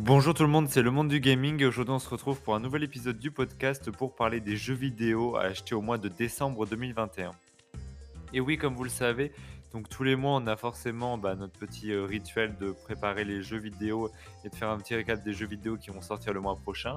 Bonjour tout le monde, c'est le monde du gaming et aujourd'hui on se retrouve pour un nouvel épisode du podcast pour parler des jeux vidéo à acheter au mois de décembre 2021. Et oui, comme vous le savez, donc tous les mois on a forcément bah, notre petit euh, rituel de préparer les jeux vidéo et de faire un petit récap des jeux vidéo qui vont sortir le mois prochain.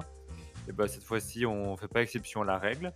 Et bah cette fois-ci on fait pas exception à la règle.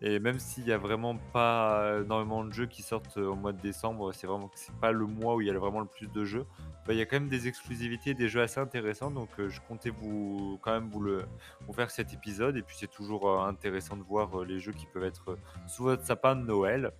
Et même s'il y a vraiment pas énormément de jeux qui sortent au mois de décembre, c'est vraiment c'est pas le mois où il y a vraiment le plus de jeux. Bah, il y a quand même des exclusivités, des jeux assez intéressants. Donc euh, je comptais vous quand même vous le faire cet épisode. Et puis c'est toujours euh, intéressant de voir euh, les jeux qui peuvent être sous votre sapin de Noël.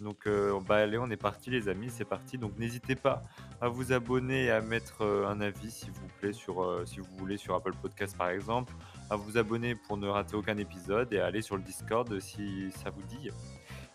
Donc bah allez, on est parti les amis, c'est parti. Donc n'hésitez pas à vous abonner et à mettre un avis s'il vous plaît sur si vous voulez sur Apple Podcast par exemple, à vous abonner pour ne rater aucun épisode et à aller sur le Discord si ça vous dit.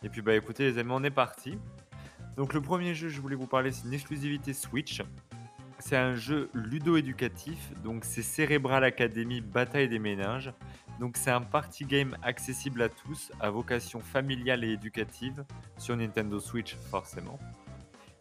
Et puis bah écoutez les amis, on est parti. Donc le premier jeu je voulais vous parler, c'est une exclusivité Switch. C'est un jeu ludo-éducatif, donc c'est Cerebral Academy Bataille des méninges. Donc c'est un party game accessible à tous, à vocation familiale et éducative, sur Nintendo Switch forcément.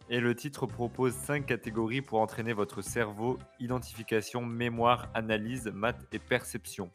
Et le titre propose 5 catégories pour entraîner votre cerveau, identification, mémoire, analyse, maths et perception.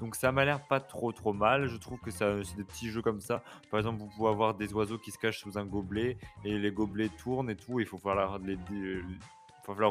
Donc ça m'a l'air pas trop trop mal, je trouve que c'est des petits jeux comme ça. Par exemple, vous pouvez avoir des oiseaux qui se cachent sous un gobelet et les gobelets tournent et tout, il faut falloir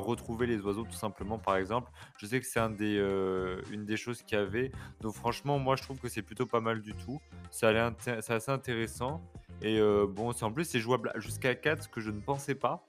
retrouver les oiseaux tout simplement par exemple. Je sais que c'est euh, une des choses qu'il y avait. Donc franchement, moi je trouve que c'est plutôt pas mal du tout. C'est assez intéressant. Et euh, bon, en plus c'est jouable jusqu'à 4, ce que je ne pensais pas.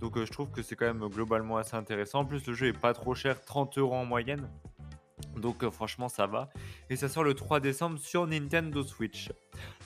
Donc euh, je trouve que c'est quand même globalement assez intéressant. En plus le jeu est pas trop cher, 30 euros en moyenne. Donc euh, franchement ça va. Et ça sort le 3 décembre sur Nintendo Switch.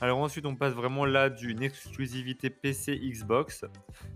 Alors ensuite on passe vraiment là d'une exclusivité PC Xbox.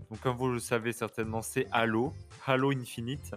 Donc comme vous le savez certainement c'est Halo, Halo Infinite.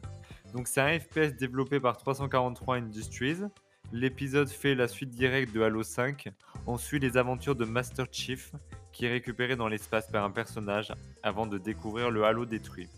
Donc c'est un FPS développé par 343 Industries. L'épisode fait la suite directe de Halo 5. On suit les aventures de Master Chief qui est récupéré dans l'espace par un personnage avant de découvrir le Halo détruit.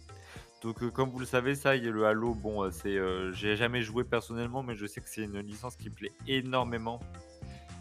Donc, euh, comme vous le savez, ça, y le Halo, bon, euh, c'est, euh, j'ai jamais joué personnellement, mais je sais que c'est une licence qui plaît énormément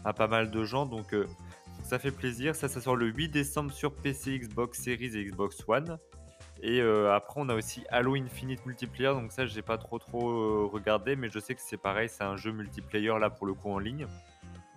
à pas mal de gens, donc ça fait plaisir. Ça, ça sort le 8 décembre sur PC, Xbox Series et Xbox One. Et après, on a aussi Halo Infinite Multiplayer, donc ça, j'ai pas trop trop regardé, mais je sais que c'est pareil, c'est un jeu multiplayer là pour le coup en ligne.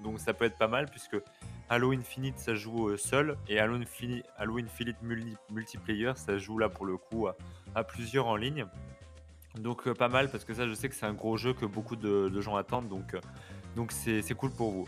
Donc ça peut être pas mal puisque Halo Infinite ça joue seul et Halo Infinite, Multiplayer ça joue là pour le coup à plusieurs en ligne. Donc euh, pas mal parce que ça je sais que c'est un gros jeu que beaucoup de, gens attendent euh, donc c'est cool pour vous.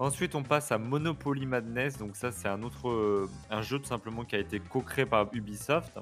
Ensuite on passe à Monopoly Madness donc ça c'est un autre euh, jeu tout simplement qui a été co-créé par Ubisoft.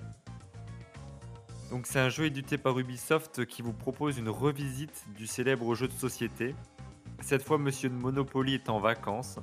Donc c'est un jeu édité par Ubisoft qui vous propose une revisite du célèbre jeu de société. Cette fois Monsieur de Monopoly est en vacances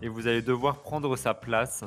et vous allez devoir prendre sa place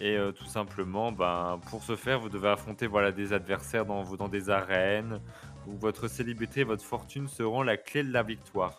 et euh, tout simplement, ben, pour ce faire, vous devez affronter voilà, des adversaires dans, dans des arènes où votre célébrité et votre fortune seront la clé de la victoire.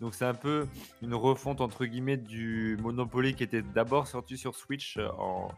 Donc c'est un peu une refonte entre guillemets du Monopoly qui était d'abord sorti sur Switch euh, en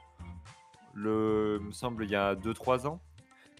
le me semble il y a 2-3 ans.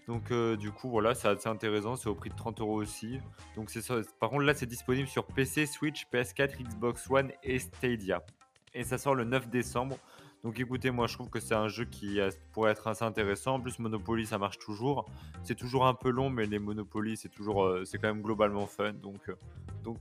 Donc euh, du coup voilà c'est assez intéressant, c'est au prix de 30 euros aussi. Donc c'est par contre là c'est disponible sur PC, Switch, PS4, Xbox One et Stadia. Et ça sort le 9 décembre. Donc écoutez, moi je trouve que c'est un jeu qui pourrait être assez intéressant. En plus, Monopoly ça marche toujours. C'est toujours un peu long, mais les Monopoly c'est toujours, euh, c'est quand même globalement fun. Donc, euh,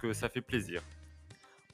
euh, ça fait plaisir.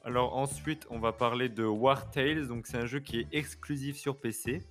Alors ensuite, on va parler de War Tales. Donc c'est un jeu qui est exclusif sur PC.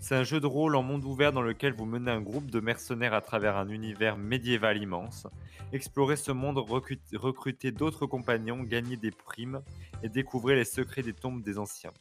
C'est un jeu de rôle en monde ouvert dans lequel vous menez un groupe de mercenaires à travers un univers médiéval immense. Explorez ce monde, recruter d'autres compagnons, gagner des primes et découvrir les secrets des tombes des anciens.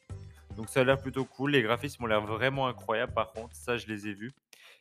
Donc ça a l'air plutôt cool. Les graphismes ont l'air vraiment incroyables par contre. Ça, je les ai vus.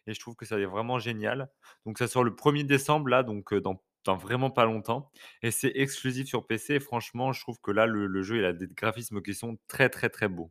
Et je trouve que ça est vraiment génial. Donc ça sort le 1er décembre là, donc dans, vraiment pas longtemps. Et c'est exclusif sur PC. Et franchement, je trouve que là, le, jeu, il a des graphismes qui sont très très très beaux.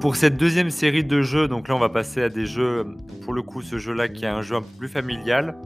Pour cette deuxième série de jeux, donc là, on va passer à des jeux, pour le coup, ce jeu-là qui est un jeu un peu plus familial.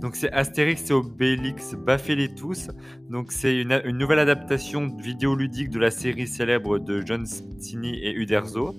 Donc c'est Astérix et Obélix, baffez-les tous. Donc c'est une, nouvelle adaptation vidéoludique de la série célèbre de John Stini et Uderzo.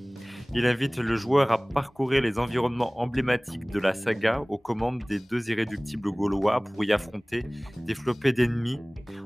Il invite le joueur à parcourir les environnements emblématiques de la saga aux commandes des deux irréductibles gaulois pour y affronter des flopées d'ennemis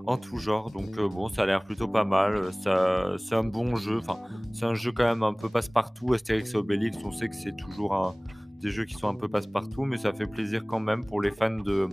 en tout genre. Donc euh, bon, ça a l'air plutôt pas mal. c'est un bon jeu. Enfin, c'est un jeu quand même un peu passe-partout. Astérix et Obélix, on sait que c'est toujours un, des jeux qui sont un peu passe-partout, mais ça fait plaisir quand même pour les fans de,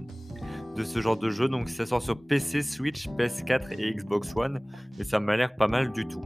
de ce genre de jeu. Donc ça sort sur PC, Switch, PS4 et Xbox One. Et ça m'a l'air pas mal du tout.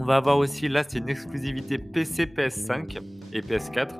On va avoir aussi, là c'est une exclusivité PC, PS5 et PS4.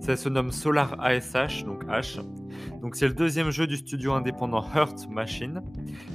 Ça se nomme Solar ASH, donc H. Donc c'est le deuxième jeu du studio indépendant Heart Machine,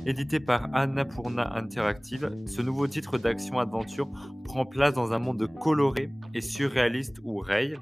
édité par Annapurna Interactive. Ce nouveau titre d'action-aventure prend place dans un monde coloré et surréaliste où Ray,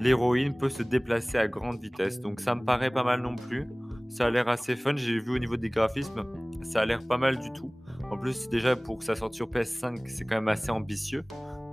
l'héroïne, peut se déplacer à grande vitesse. Donc ça me paraît pas mal non plus. Ça a l'air assez fun. J'ai vu au niveau des graphismes, ça a l'air pas mal du tout. En plus, déjà pour que ça sorte sur PS5, c'est quand même assez ambitieux.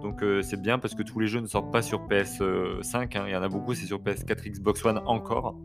Donc euh, c'est bien parce que tous les jeux ne sortent pas sur PS5. Hein. Il y en a beaucoup, c'est sur PS4, Xbox One encore.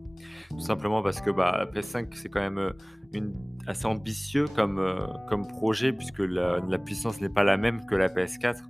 Tout simplement parce que bah, PS5, c'est quand même euh, une, assez ambitieux comme, euh, comme projet puisque la, puissance n'est pas la même que la PS4.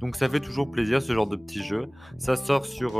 Donc ça fait toujours plaisir ce genre de petits jeux. Ça sort sur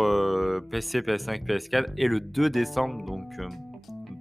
PC, PS5, PS4 et le 2 décembre, donc,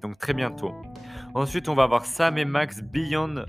donc très bientôt. Ensuite, on va avoir Sam et Max Beyond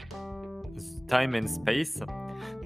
Time and Space.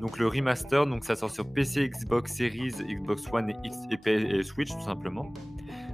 Donc le remaster, donc ça sort sur PC, Xbox Series, Xbox One et, X, et, Switch tout simplement.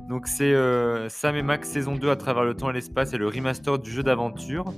Donc c'est euh, Sam et Max saison 2 à travers le temps et l'espace et le remaster du jeu d'aventure.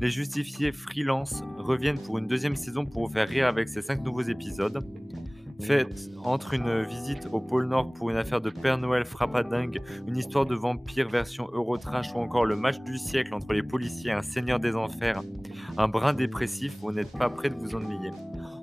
Les justifiés freelance reviennent pour une deuxième saison pour vous faire rire avec ces 5 nouveaux épisodes. Faites entre une visite au pôle Nord pour une affaire de Père Noël frappadingue, une histoire de vampire version Eurotrash ou encore le match du siècle entre les policiers et un seigneur des enfers, un brin dépressif, vous n'êtes pas prêt de vous ennuyer.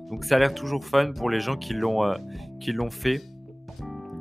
Donc ça a l'air toujours fun pour les gens qui l'ont euh, fait.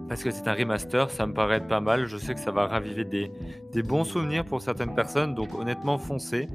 Parce que c'est un remaster, ça me paraît pas mal. Je sais que ça va raviver des, des bons souvenirs pour certaines personnes. Donc honnêtement, foncez.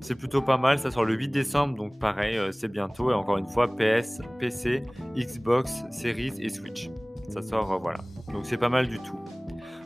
C'est plutôt pas mal. Ça sort le 8 décembre. Donc pareil, euh, c'est bientôt. Et encore une fois, PS, PC, Xbox, Series et Switch. Ça sort, euh, voilà. Donc c'est pas mal du tout.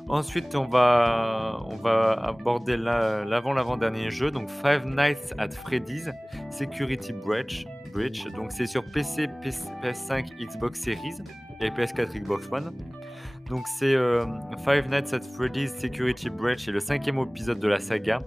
Ensuite, on va, on va aborder l'avant-l'avant-dernier jeu, donc Five Nights at Freddy's Security Breach. Bridge. Donc c'est sur PC, PS5, Xbox Series et PS4, Xbox One. Donc c'est euh, Five Nights at Freddy's Security Breach et le cinquième épisode de la saga.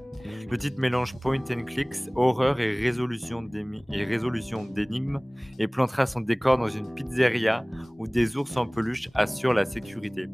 Le titre mélange point and clicks, horreur et résolution d'énigmes et plantera son décor dans une pizzeria où des ours en peluche assurent la sécurité.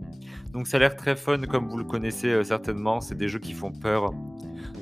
Donc ça a l'air très fun comme vous le connaissez euh, certainement, c'est des jeux qui font peur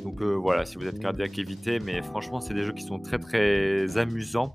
donc euh, voilà, si vous êtes cardiaque, évitez. Mais franchement, c'est des jeux qui sont très très amusants.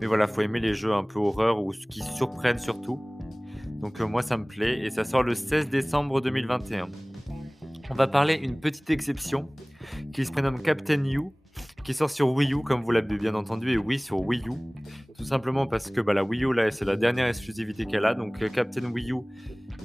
Mais voilà, faut aimer les jeux un peu horreur ou qui surprennent surtout. Donc euh, moi, ça me plaît. Et ça sort le 16 décembre 2021. On va parler une petite exception qui se prénomme Captain You qui sort sur Wii U, comme vous l'avez bien entendu, et oui, sur Wii U. Tout simplement parce que bah, la Wii U, là, c'est la dernière exclusivité qu'elle a. Donc, euh, Captain Wii U,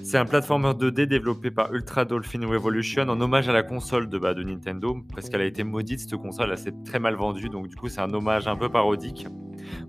c'est un platformer 2D développé par Ultra Dolphin Revolution en hommage à la console de, bah, de Nintendo, parce qu'elle a été maudite, cette console, elle s'est très mal vendue. Donc, du coup, c'est un hommage un peu parodique.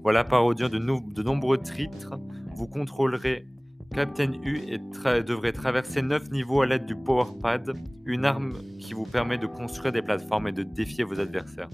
Voilà, parodiant de, de nombreux titres. Vous contrôlerez Captain U devrait traverser 9 niveaux à l'aide du Powerpad, une arme qui vous permet de construire des plateformes et de défier vos adversaires.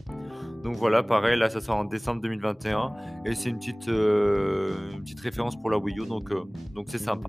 Donc voilà, pareil, là ça sort en décembre 2021 et c'est une petite, euh, une petite référence pour la Wii U, donc euh, donc c'est sympa.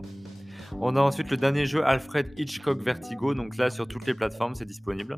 On a ensuite le dernier jeu Alfred Hitchcock Vertigo, donc là sur toutes les plateformes c'est disponible.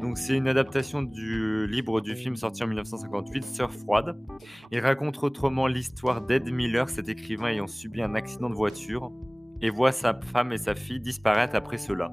Donc c'est une adaptation du libre du film sorti en 1958, Sœur froide. Il raconte autrement l'histoire d'Ed Miller, cet écrivain ayant subi un accident de voiture, et voit sa femme et sa fille disparaître après cela.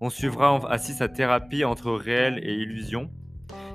On suivra ainsi sa thérapie entre réel et illusion,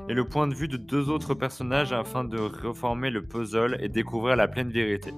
et le point de vue de deux autres personnages afin de reformer le puzzle et découvrir la pleine vérité.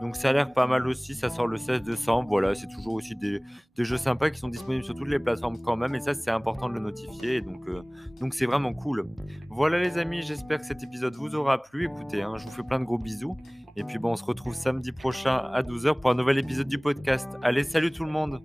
Donc ça a l'air pas mal aussi, ça sort le 16 décembre, voilà, c'est toujours aussi des, jeux sympas qui sont disponibles sur toutes les plateformes quand même, et ça c'est important de le notifier, donc euh, donc c'est vraiment cool. Voilà les amis, j'espère que cet épisode vous aura plu, écoutez, hein, je vous fais plein de gros bisous, et puis bon, on se retrouve samedi prochain à 12h pour un nouvel épisode du podcast. Allez, salut tout le monde